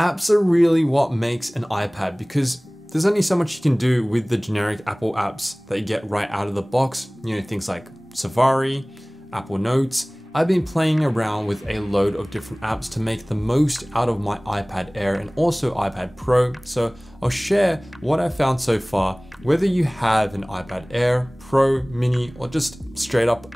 Apps are really what makes an iPad because there's only so much you can do with the generic Apple apps that you get right out of the box. You know, things like Safari, Apple Notes. I've been playing around with a load of different apps to make the most out of my iPad Air and also iPad Pro. So I'll share what I found so far, whether you have an iPad Air, Pro, Mini, or just straight up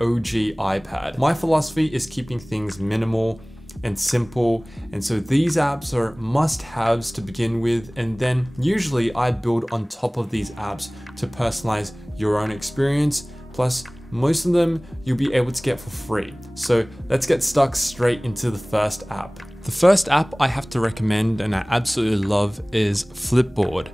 OG iPad. My philosophy is keeping things minimal and simple. And so these apps are must haves to begin with. And then usually I build on top of these apps to personalize your own experience. Plus most of them you'll be able to get for free. So let's get stuck straight into the first app. The first app I have to recommend and I absolutely love is Flipboard.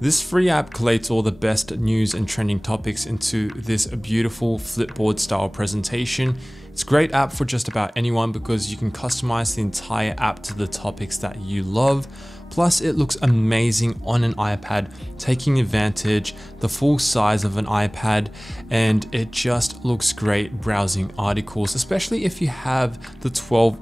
This free app collates all the best news and trending topics into this beautiful Flipboard style presentation it's a great app for just about anyone because you can customize the entire app to the topics that you love. Plus it looks amazing on an iPad, taking advantage the full size of an iPad and it just looks great browsing articles, especially if you have the 12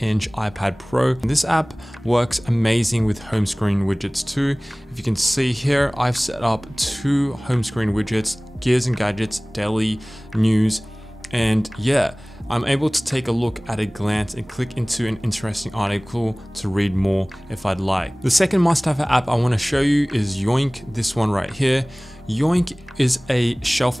inch iPad Pro. This app works amazing with home screen widgets too. If you can see here, I've set up two home screen widgets, Gears and Gadgets, Daily News, and yeah, I'm able to take a look at a glance and click into an interesting article to read more if I'd like. The second must-have app I want to show you is Yoink, this one right here. Yoink is a shelf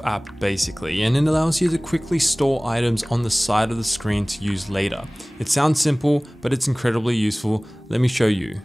app basically, and it allows you to quickly store items on the side of the screen to use later. It sounds simple, but it's incredibly useful. Let me show you.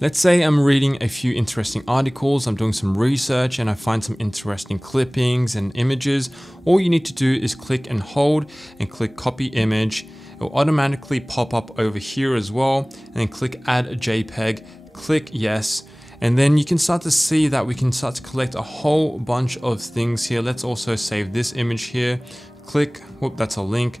Let's say I'm reading a few interesting articles, I'm doing some research and I find some interesting clippings and images. All you need to do is click and hold and click copy image. It will automatically pop up over here as well and then click add a JPEG, click yes. And then you can start to see that we can start to collect a whole bunch of things here. Let's also save this image here. Click, whoop, that's a link.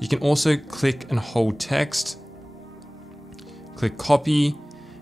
You can also click and hold text. Click copy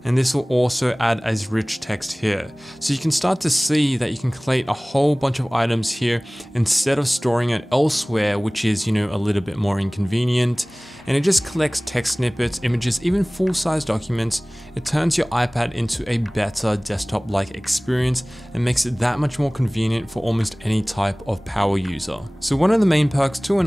and this will also add as rich text here. So you can start to see that you can collate a whole bunch of items here instead of storing it elsewhere, which is, you know, a little bit more inconvenient. And it just collects text snippets, images, even full-size documents. It turns your iPad into a better desktop-like experience and makes it that much more convenient for almost any type of power user. So one of the main perks to an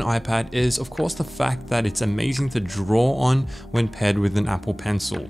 iPad is of course the fact that it's amazing to draw on when paired with an Apple Pencil.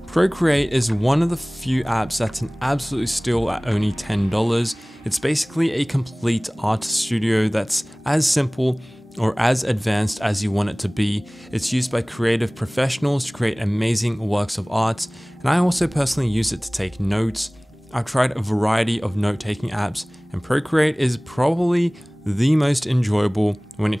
Procreate is one of the few apps that's an absolute steal at only $10. It's basically a complete art studio that's as simple or as advanced as you want it to be. It's used by creative professionals to create amazing works of art, and I also personally use it to take notes. I've tried a variety of note-taking apps, and Procreate is probably the most enjoyable when it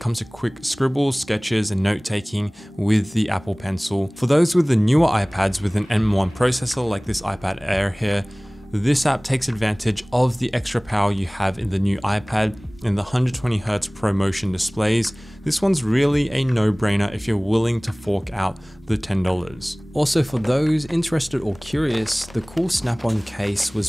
comes to quick scribbles, sketches, and note-taking with the Apple Pencil. For those with the newer iPads with an M1 processor like this iPad Air here, this app takes advantage of the extra power you have in the new iPad and the 120Hz ProMotion displays. This one's really a no-brainer if you're willing to fork out the $10. Also for those interested or curious, the cool snap-on case was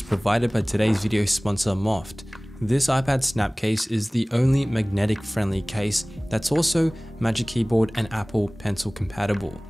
provided by today's video sponsor Moft. This iPad Snap case is the only magnetic friendly case that's also Magic Keyboard and Apple Pencil compatible.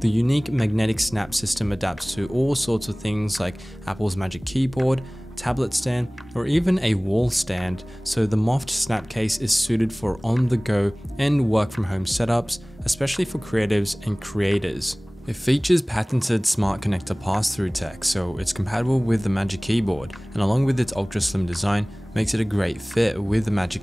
The unique magnetic snap system adapts to all sorts of things like Apple's Magic Keyboard, tablet stand, or even a wall stand, so the Moft Snap case is suited for on-the-go and work-from-home setups, especially for creatives and creators. It features patented smart connector pass-through tech, so it's compatible with the Magic Keyboard, and along with its ultra slim design, makes it a great fit with the Magic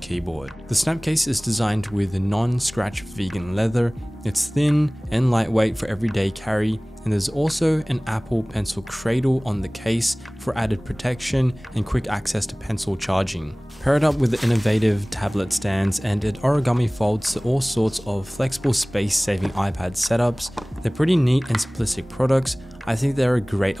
Keyboard. The Snapcase is designed with non-scratch vegan leather, it's thin and lightweight for everyday carry, and there's also an Apple Pencil cradle on the case for added protection and quick access to pencil charging. Paired up with innovative tablet stands and it origami folds to all sorts of flexible space-saving iPad setups, they're pretty neat and simplistic products. I think they're a great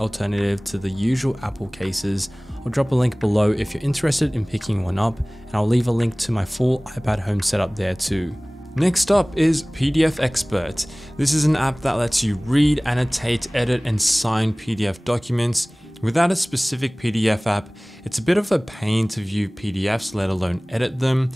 alternative to the usual Apple cases. I'll drop a link below if you're interested in picking one up, and I'll leave a link to my full iPad home setup there too. Next up is PDF Expert. This is an app that lets you read, annotate, edit, and sign PDF documents. Without a specific PDF app, it's a bit of a pain to view PDFs, let alone edit them.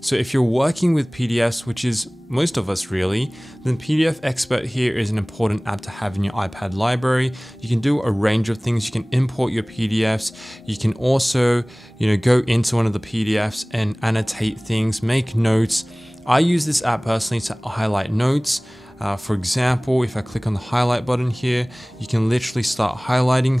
So if you're working with PDFs, which is most of us really, then PDF Expert here is an important app to have in your iPad library. You can do a range of things. You can import your PDFs. You can also, you know, go into one of the PDFs and annotate things, make notes. I use this app personally to highlight notes. Uh, for example, if I click on the highlight button here, you can literally start highlighting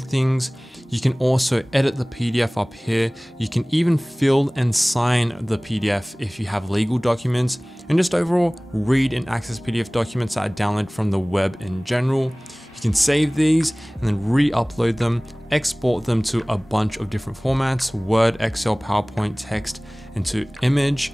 things. You can also edit the PDF up here. You can even fill and sign the PDF if you have legal documents and just overall read and access PDF documents that I download from the web in general. You can save these and then re-upload them, export them to a bunch of different formats, Word, Excel, PowerPoint, text, into image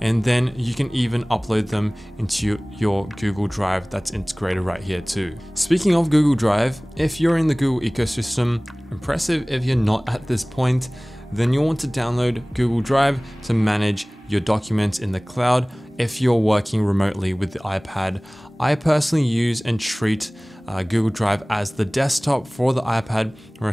and then you can even upload them into your Google Drive that's integrated right here too. Speaking of Google Drive, if you're in the Google ecosystem, impressive if you're not at this point, then you'll want to download Google Drive to manage your documents in the cloud if you're working remotely with the iPad. I personally use and treat uh, Google Drive as the desktop for the iPad where I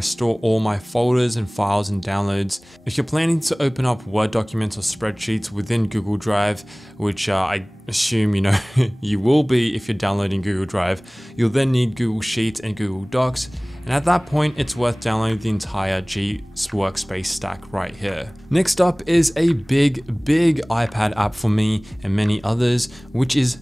store all my folders and files and downloads. If you're planning to open up Word documents or spreadsheets within Google Drive, which uh, I assume you know you will be if you're downloading Google Drive, you'll then need Google Sheets and Google Docs. And at that point, it's worth downloading the entire G workspace stack right here. Next up is a big, big iPad app for me and many others, which is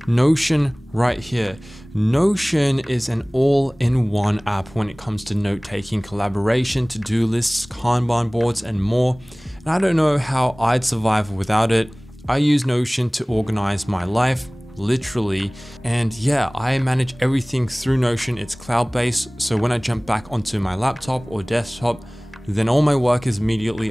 Notion right here. Notion is an all-in-one app when it comes to note-taking, collaboration, to-do lists, Kanban boards, and more. And I don't know how I'd survive without it. I use Notion to organize my life, literally. And yeah, I manage everything through Notion. It's cloud-based, so when I jump back onto my laptop or desktop, then all my work is immediately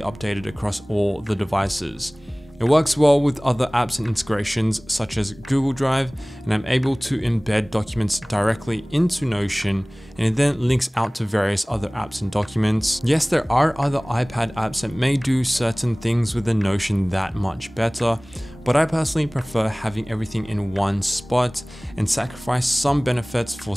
updated across all the devices. It works well with other apps and integrations such as Google Drive and I'm able to embed documents directly into Notion and it then links out to various other apps and documents. Yes, there are other iPad apps that may do certain things with within Notion that much better, but I personally prefer having everything in one spot and sacrifice some benefits for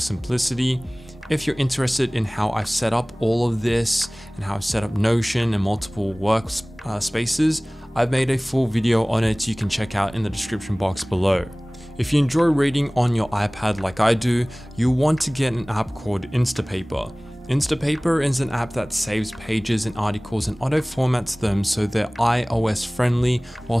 simplicity if you're interested in how I've set up all of this and how I've set up Notion and multiple work uh, spaces, I've made a full video on it you can check out in the description box below. If you enjoy reading on your iPad like I do, you'll want to get an app called Instapaper. Instapaper is an app that saves pages and articles and auto formats them so they're iOS friendly while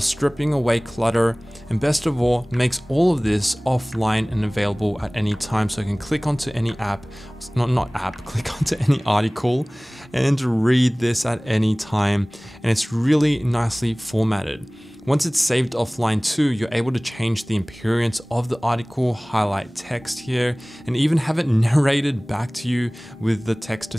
stripping away clutter. And best of all makes all of this offline and available at any time. So I can click onto any app, not, not app, click onto any article and read this at any time. And it's really nicely formatted. Once it's saved offline too, you're able to change the appearance of the article, highlight text here, and even have it narrated back to you with the text to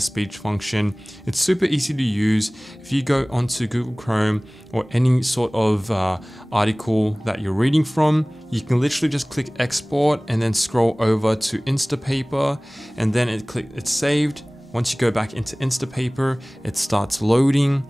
speech function. It's super easy to use. If you go onto Google Chrome or any sort of uh, article that you're reading from, you can literally just click export and then scroll over to Instapaper and then it click it's saved. Once you go back into Instapaper, it starts loading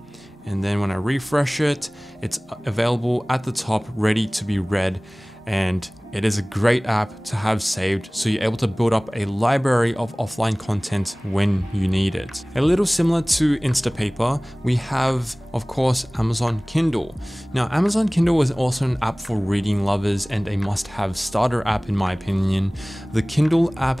and then when I refresh it, it's available at the top ready to be read and it is a great app to have saved so you're able to build up a library of offline content when you need it. A little similar to Instapaper, we have of course Amazon Kindle. Now Amazon Kindle is also an app for reading lovers and a must-have starter app in my opinion. The Kindle app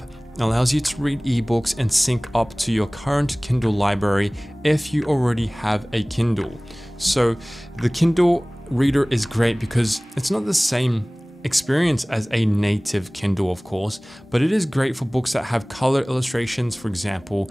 allows you to read ebooks and sync up to your current Kindle library if you already have a Kindle. So the Kindle reader is great because it's not the same experience as a native Kindle, of course, but it is great for books that have color illustrations, for example,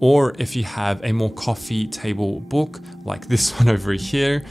or if you have a more coffee table book like this one over here,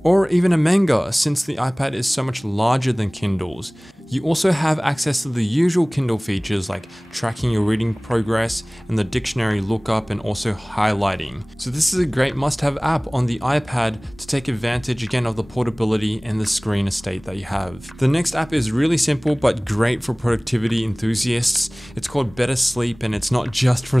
or even a manga since the iPad is so much larger than Kindles. You also have access to the usual Kindle features like tracking your reading progress and the dictionary lookup and also highlighting. So this is a great must-have app on the iPad to take advantage again of the portability and the screen estate that you have. The next app is really simple but great for productivity enthusiasts. It's called Better Sleep and it's not just for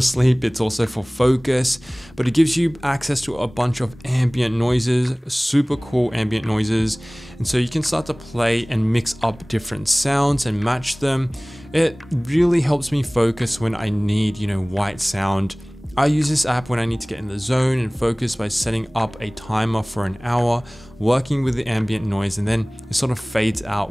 sleep, it's also for focus, but it gives you access to a bunch of ambient noises, super cool ambient noises, and so you can start to play and mix up different sounds and match them. It really helps me focus when I need, you know, white sound I use this app when I need to get in the zone and focus by setting up a timer for an hour, working with the ambient noise, and then it sort of fades out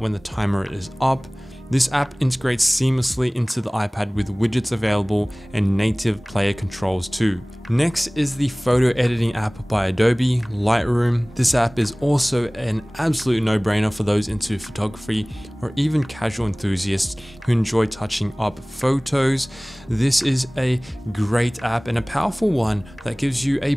when the timer is up. This app integrates seamlessly into the iPad with widgets available and native player controls too. Next is the photo editing app by Adobe, Lightroom. This app is also an absolute no-brainer for those into photography or even casual enthusiasts who enjoy touching up photos. This is a great app and a powerful one that gives you a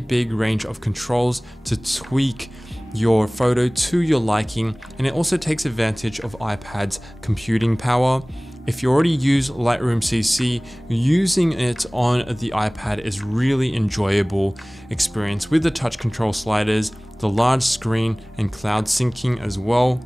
big range of controls to tweak your photo to your liking and it also takes advantage of iPad's computing power. If you already use Lightroom CC, using it on the iPad is really enjoyable experience with the touch control sliders, the large screen and cloud syncing as well.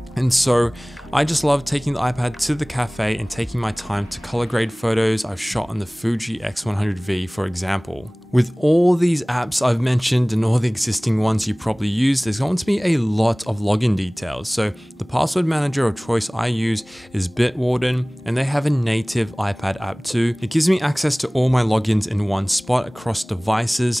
And so I just love taking the iPad to the cafe and taking my time to color grade photos I've shot on the Fuji X100V for example. With all these apps I've mentioned and all the existing ones you probably use, there's going to be a lot of login details. So the password manager of choice I use is Bitwarden and they have a native iPad app too. It gives me access to all my logins in one spot across devices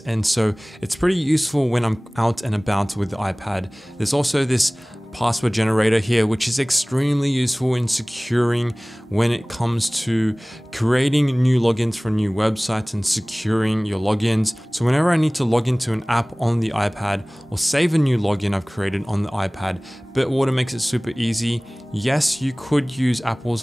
and so it's pretty useful when I'm out and about with the iPad. There's also this password generator here, which is extremely useful in securing when it comes to creating new logins for new websites and securing your logins. So whenever I need to log into an app on the iPad or save a new login I've created on the iPad, Bitwarden makes it super easy. Yes, you could use Apple's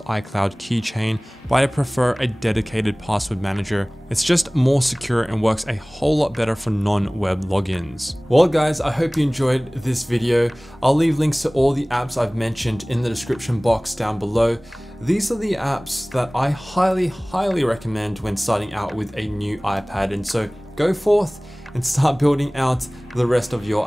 iCloud keychain, but I prefer a dedicated password manager. It's just more secure and works a whole lot better for non-web logins. Well guys, I hope you enjoyed this video. I'll leave links to all the apps I've mentioned in the description box down below. These are the apps that I highly, highly recommend when starting out with a new iPad. And so go forth and start building out the rest of your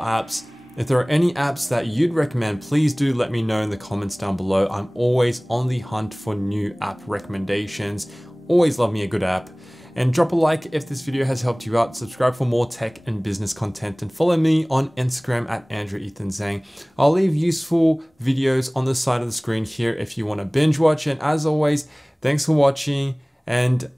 apps. If there are any apps that you'd recommend, please do let me know in the comments down below. I'm always on the hunt for new app recommendations. Always love me a good app. And drop a like if this video has helped you out. Subscribe for more tech and business content and follow me on Instagram at Andrew Ethan Zeng. I'll leave useful videos on the side of the screen here if you want to binge watch. And as always, thanks for watching and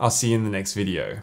I'll see you in the next video.